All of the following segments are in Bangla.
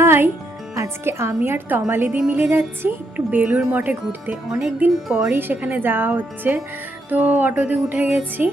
হাই, আজকে আমি আর তমালিদি মিলে যাচ্ছি একটু বেলুর মঠে ঘুরতে। অনেক দিন পরই সেখানে যাওয়া হচ্ছে, তো অটোতে উঠে গেছি।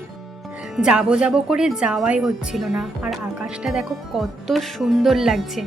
যাব যাব করে যাওয়াই হচ্ছিল না। আর আকাশটা দেখো কত সুন্দর লাগছে।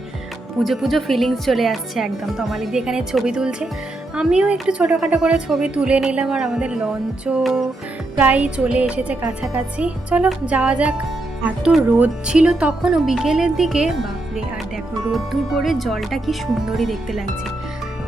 পুজো পুজো ফিলিংস চলে আসছে একদম। তমালিদি এখানে ছবি তুলছে। আমিও একটু ছোটোখাটো করে ছবি তুলে নিলাম আর আমাদের লঞ্চও প্রায় চলে এসেছে কাছাকাছি। চলো যাওয়া যাক। এত রোদ ছিল তখনও বিকেলের দিকে, বাপরে, আর দেখো রোদ্দুর পরে জলটা কি সুন্দরই দেখতে লাগছে।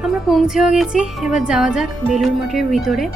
আমরা পৌঁছেও গেছি, এবার যাওয়া যাক বেলুর মঠের ভিতরে।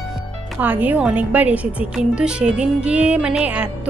আগেও অনেকবার এসেছি, কিন্তু সেদিন গিয়ে মানে এত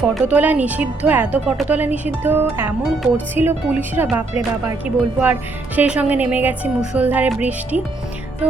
ফটো তোলা নিষিদ্ধ, এত ফটো তোলা নিষিদ্ধ, এমন করছিল পুলিশরা, বাপরে বাবা কি বলব, আর সেই সঙ্গে নেমে গেছে মুষলধারে বৃষ্টি। তো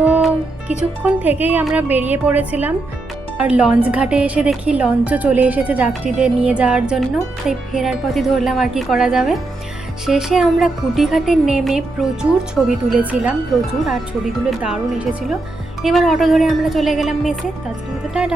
কিছুক্ষণ থেকেই আমরা বেরিয়ে পড়েছিলাম। আর লঞ্চ ঘাটে এসে দেখি লঞ্চও চলে এসেছে যাত্রীদের নিয়ে যাওয়ার জন্য। তাই ফেরার পথে ধরলাম আর কি করা যাবে। শেষে আমরা কুটিঘাটে নেমে প্রচুর ছবি তুলেছিলাম, প্রচুর, আর ছবিগুলো দারুণ এসেছিল। এবার অটো ধরে আমরা চলে গেলাম মেসে। তার টাটা।